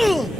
Ooh!